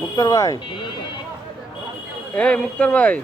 মুক্তার ভাই। এই মুক্তার ভাই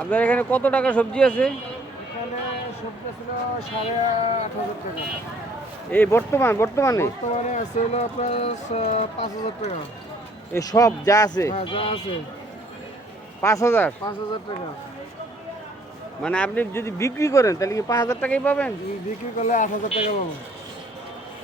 আপনার এখানে কত টাকা সবজি আছে? এখানে সবটা ছিল সাড়ে আট হাজার টাকা। এই বর্তমান বর্তমানে? বর্তমানে আছে হলো আপনার পাঁচ হাজার টাকা। এই সব যা আছে? হ্যাঁ যা আছে। পাঁচ হাজার? পাঁচ হাজার টাকা। মানে আপনি যদি বিক্রি করেন তাহলে কি পাঁচ হাজার টাকাই পাবেন? বিক্রি করলে আট হাজার টাকা পাবো।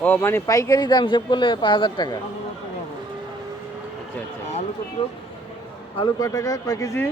ও মানে পাইকারি দাম সেভ করলে পাঁচ হাজার টাকা? আচ্ছা আচ্ছা। আলু কত আলু কয় টাকা? কয় কেজি?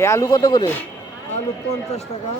এই আলু কত করে? আলু পঞ্চাশ টাকা।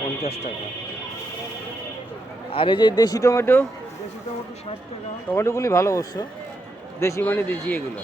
পঞ্চাশ টাকা। আর এই যে দেশি টমেটো? দেশি টমেটো ষাট টাকা। টমেটোগুলি ভালো অবশ্য। দেশি মানে দেশি এগুলো।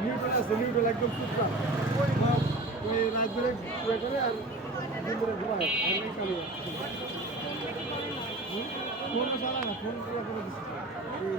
নিউট্রাল আছে নিউট্রাল একদম চুপচাপ ওই রাত ধরে শুয়ে করে আর দিন ধরে ঘুমায় আর এই কালি ফোন চালা না ফোন করে করে দিচ্ছি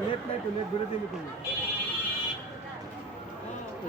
নেট নাই তো নেট ধরে দিবি তুমি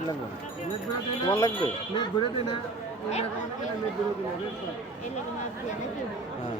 লাগবে নেট ধরে দিই না তোমার লাগবে নেট ধরে দিই না ওই জায়গা মানে নেট ধরে দিই না নেট পাই হ্যাঁ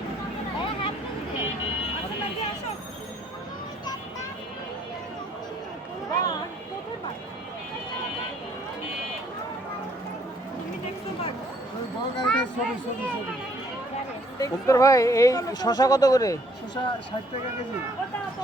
উত্তর ভাই এই শশা কত করে? শসা ষাট টাকা কেজি।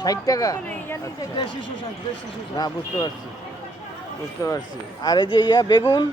ষাট না বুঝতে পারছি। বুঝতে পারছি। আর এই যে ইয়া বেগুন?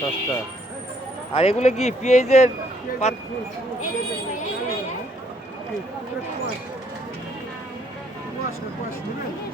সস্তা। আর এগুলো কি পেঁয়াজের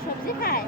সবজি খায়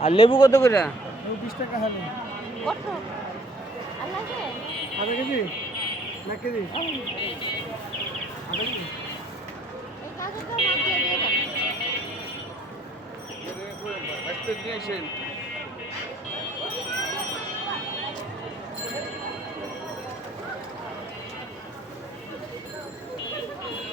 আর লেবু কত করে? বিশ টাকা হালি কত? আধা কেজি? না কেজি? আধা কেজি মাছ দিয়ে দিয়ে দেন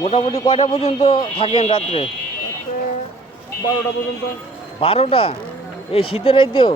মোটামুটি কয়টা পর্যন্ত থাকেন রাত্রে? বারোটা পর্যন্ত। বারোটা? এই শীতের রাইতেও?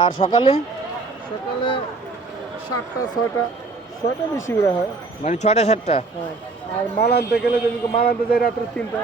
আর সকালে? সকালে সাতটা ছয়টা ছয়টা বেশি করে হয়। মানে ছটা সাতটা? হ্যাঁ আর মাল আনতে গেলে যদি মাল আনতে যাই রাত্রে তিনটা।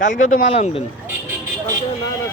কালকে তো মাল আনবেন কালকে না না সময় বেশি মাল আনাবো করে দিয়ে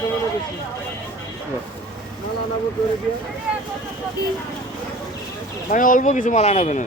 মানে অল্প কিছু মাল আনাবেন।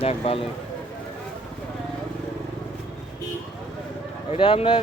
যাক ভালো। এটা আপনার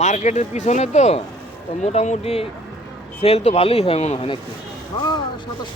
মার্কেটের পিছনে তো তো মোটামুটি সেল তো ভালোই হয় মনে হয় নাকি? হ্যাঁ সাতাশ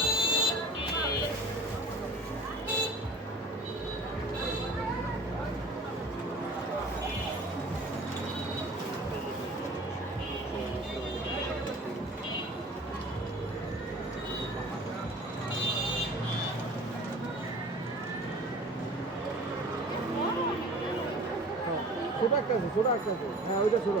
ছোটো একটা আছে ছোটো একটা আছে হ্যাঁ ওইটা ছোটো।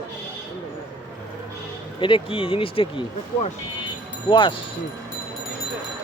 এটা কি জিনিসটা কি কোয়াশ কোয়াশ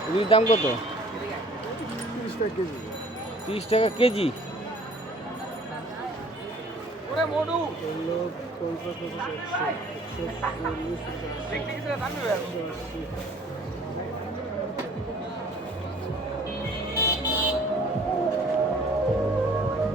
এগুলির দাম কত তিরিশ টাকা কেজি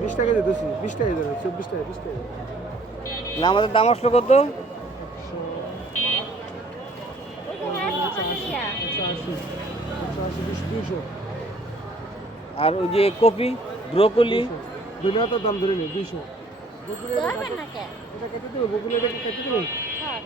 বিশ টাকা দিতেছি বিশ টাকা চব্বিশ টাকা বিশ টাকা তাহলে আমাদের দাম আসলো কত ওই যে হ্যাঁ দোকানে দিয়া একশো আশি একশো আশি বিশ দুইশো আর ওই যে কপি ব্রোকলি। দুনিয়াটার দাম ধরে নিই দুইশো। হ্যাঁ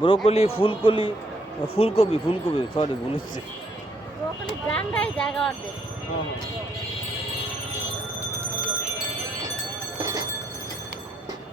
ব্রোকলি ফুলকলি ফুলকপি ফুলকপি সরি ভুল হচ্ছে। হ্যাঁ।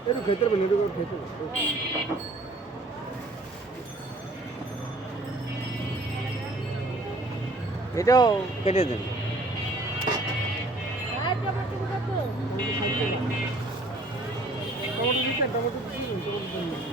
খেতে খেতে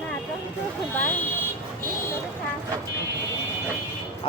না টমেটো বাই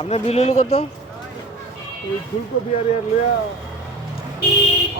আপনার বিল হলো কত? ওই ফুলকপি আর লইয়া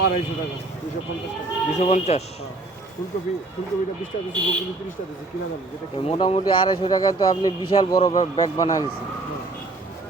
আড়াইশো টাকা দুশো পঞ্চাশ টাকা। দুশো পঞ্চাশ। হ্যাঁ ফুলকপি ফুলকপিটা বিশ টাকা বকুলি তিরিশ টাকা কিনা দাম যেটা মোটামুটি আড়াইশো টাকায় তো আপনি বিশাল বড় ব্যাগ বানিয়ে দিচ্ছেন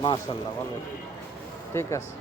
মাশাল্লাহ ভালো। ঠিক আছে।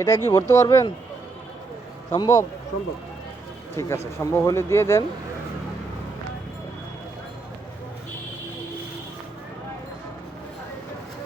এটা কি ভরতে পারবেন? সম্ভব? সম্ভব। ঠিক আছে সম্ভব হলে দিয়ে দেন।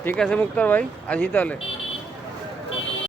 ঠিক আছে মুক্তার ভাই আজই তাহলে।